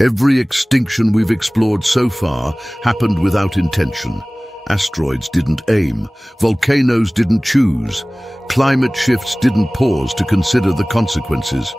Every extinction we've explored so far happened without intention. Asteroids didn't aim, volcanoes didn't choose, climate shifts didn't pause to consider the consequences.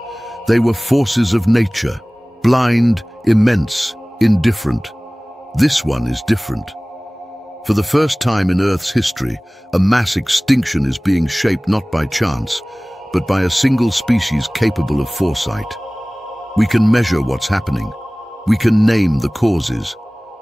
They were forces of nature, blind, immense, indifferent. This one is different. For the first time in Earth's history, a mass extinction is being shaped not by chance, but by a single species capable of foresight. We can measure what's happening. We can name the causes.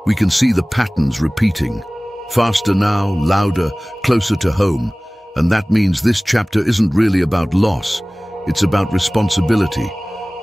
We can see the patterns repeating. Faster now, louder, closer to home. And that means this chapter isn't really about loss. It's about responsibility.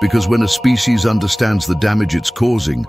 Because when a species understands the damage it's causing,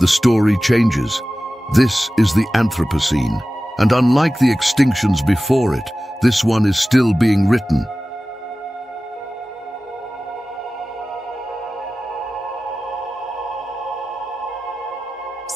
the story changes. This is the Anthropocene. And unlike the extinctions before it, this one is still being written.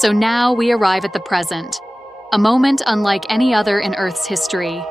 So now we arrive at the present, a moment unlike any other in Earth's history.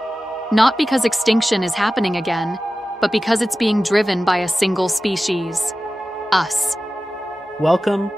Not because extinction is happening again, but because it's being driven by a single species us. Welcome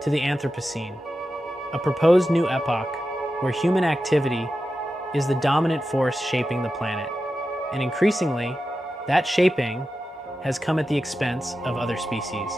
to the Anthropocene, a proposed new epoch where human activity is the dominant force shaping the planet. And increasingly, that shaping has come at the expense of other species.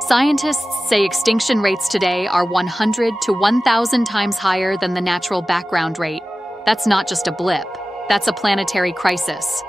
Scientists say extinction rates today are 100 to 1,000 times higher than the natural background rate. That's not just a blip, that's a planetary crisis.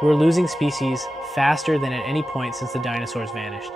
We're losing species faster than at any point since the dinosaurs vanished.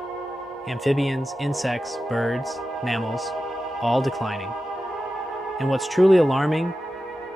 Amphibians, insects, birds, mammals, all declining. And what's truly alarming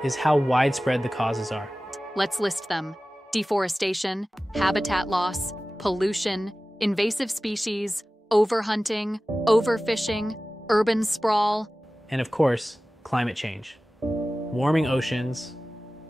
is how widespread the causes are. Let's list them deforestation, habitat loss, pollution, invasive species, overhunting, overfishing, urban sprawl, and of course, climate change. Warming oceans,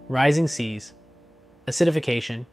rising seas, acidification,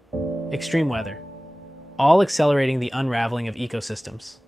extreme weather, all accelerating the unraveling of ecosystems.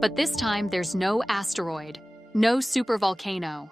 But this time there's no asteroid, no supervolcano.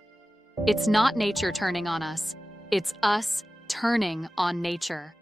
It's not nature turning on us, it's us turning on nature.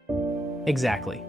Exactly.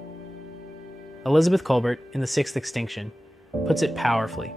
Elizabeth Kolbert in The Sixth Extinction, puts it powerfully.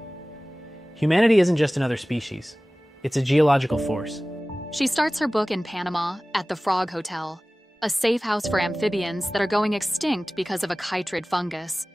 Humanity isn't just another species, it's a geological force. She starts her book in Panama at the Frog Hotel, a safe house for amphibians that are going extinct because of a chytrid fungus.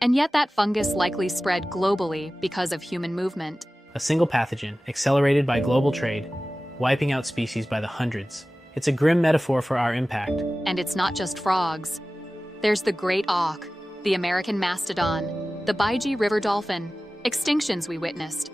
And yet that fungus likely spread globally because of human movement. A single pathogen, accelerated by global trade, wiping out species by the hundreds. It's a grim metaphor for our impact. And it's not just frogs. There's the great auk, the American mastodon, the Baiji river dolphin, extinctions we witnessed.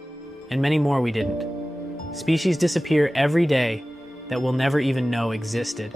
And many more we didn't. Species disappear every day that we'll never even know existed.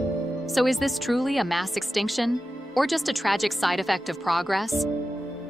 So is this truly a mass extinction? Or just a tragic side effect of progress?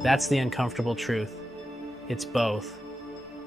That's the uncomfortable truth. It's both.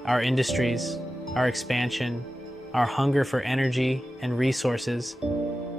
Our industries, our expansion, our hunger for energy and resources,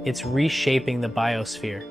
it's reshaping the biosphere.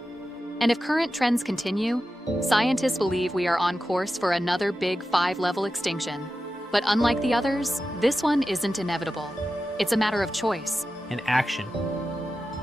And if current trends continue, scientists believe we are on course for another big five level extinction. But unlike the others, this one isn't inevitable. It's a matter of choice and action.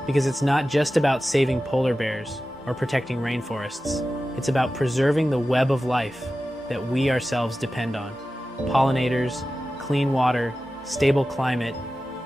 Because it's not just about saving polar bears or protecting rainforests, it's about preserving the web of life that we ourselves depend on pollinators, clean water, stable climate,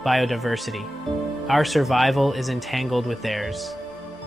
biodiversity. Our survival is entangled with theirs.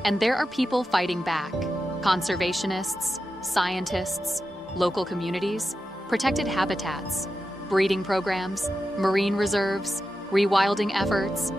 And there are people fighting back conservationists, scientists, local communities, protected habitats, breeding programs, marine reserves, rewilding efforts,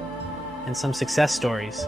and some success stories,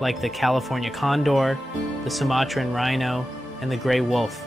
like the California condor, the Sumatran rhino, and the gray wolf.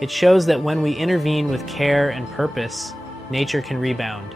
It shows that when we intervene with care and purpose, nature can rebound.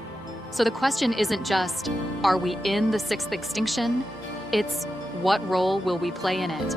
So the question isn't just, are we in the sixth extinction? It's, what role will we play in it?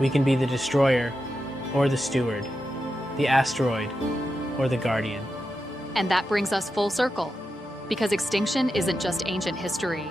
We can be the destroyer or the steward, the asteroid or the guardian. And that brings us full circle, because extinction isn't just ancient history.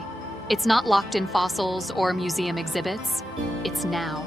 It's not locked in fossils or museum exhibits. It's now.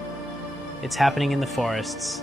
It's happening in the forests,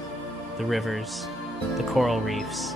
the rivers, the coral reefs.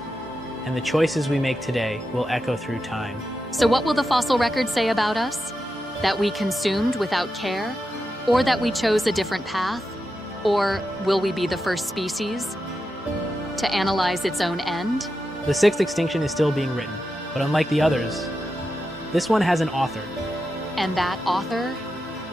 And the choices we make today will echo through time. So, what will the fossil record say about us? That we consumed without care? Or that we chose a different path? Or will we be the first species to analyze its own end? The sixth extinction is still being written, but unlike the others, This one has an author. And that author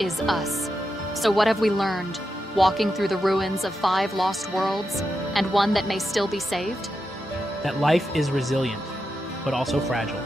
is us. So, what have we learned? Walking through the ruins of five lost worlds and one that may still be saved? That life is resilient, but also fragile.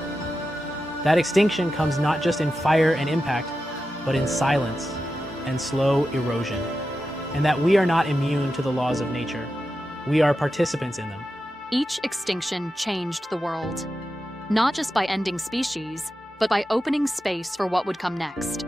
That extinction comes not just in fire and impact, but in silence and slow erosion. And that we are not immune to the laws of nature. We are participants in them. Each extinction changed the world, not just by ending species, but by opening space for what would come next.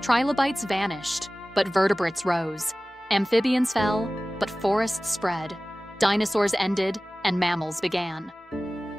Trilobites vanished, but vertebrates rose. Amphibians fell, but forests spread. Dinosaurs ended, and mammals began.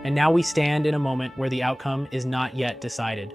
And now we stand in a moment where the outcome is not yet decided.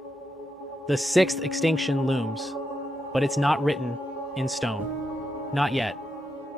The sixth extinction looms, but it's not written in stone. Not yet.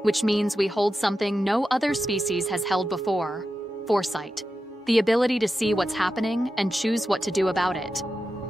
Which means we hold something no other species has held before foresight. The ability to see what's happening and choose what to do about it.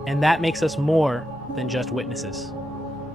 And that makes us more than just witnesses.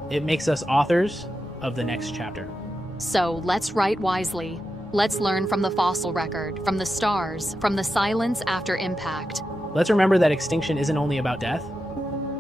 It makes us authors of the next chapter. So let's write wisely. Let's learn from the fossil record, from the stars, from the silence after impact. Let's remember that extinction isn't only about death,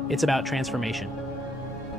it's about transformation.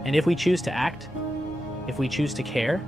And if we choose to act, if we choose to care,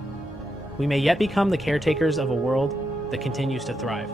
we may yet become the caretakers of a world that continues to thrive.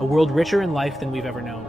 A world richer in life than we've ever known.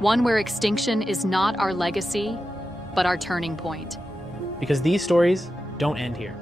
One where extinction is not our legacy, but our turning point. Because these stories don't end here.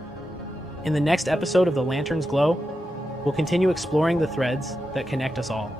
In the next episode of The Lantern's Glow, we'll continue exploring the threads that connect us all,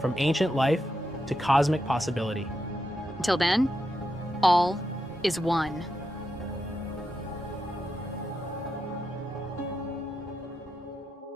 from ancient life to cosmic possibility. Until then, all is one.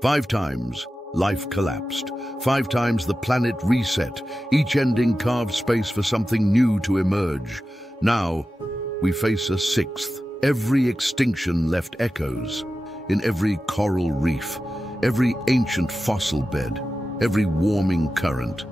Five times, life collapsed. Five times the planet reset, each ending carved space for something new to emerge. Now, we face a sixth. Every extinction left echoes. In every coral reef, every ancient fossil bed, every warming current,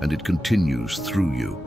and it continues through you.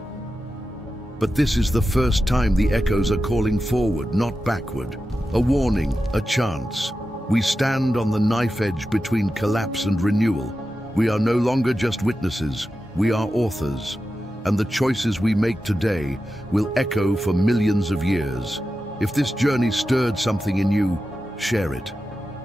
But this is the first time the echoes are calling forward, not backward. A warning, a chance. We stand on the knife edge between collapse and renewal. We are no longer just witnesses, we are authors. And the choices we make today will echo for millions of years. If this journey stirred something in you, share it.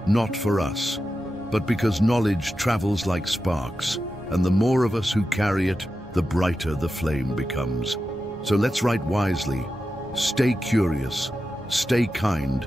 Not for us, but because knowledge travels like sparks, and the more of us who carry it, the brighter the flame becomes. So let's write wisely, stay curious, stay kind,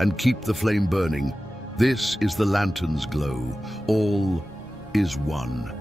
and keep the flame burning. This is the lantern's glow. All is one.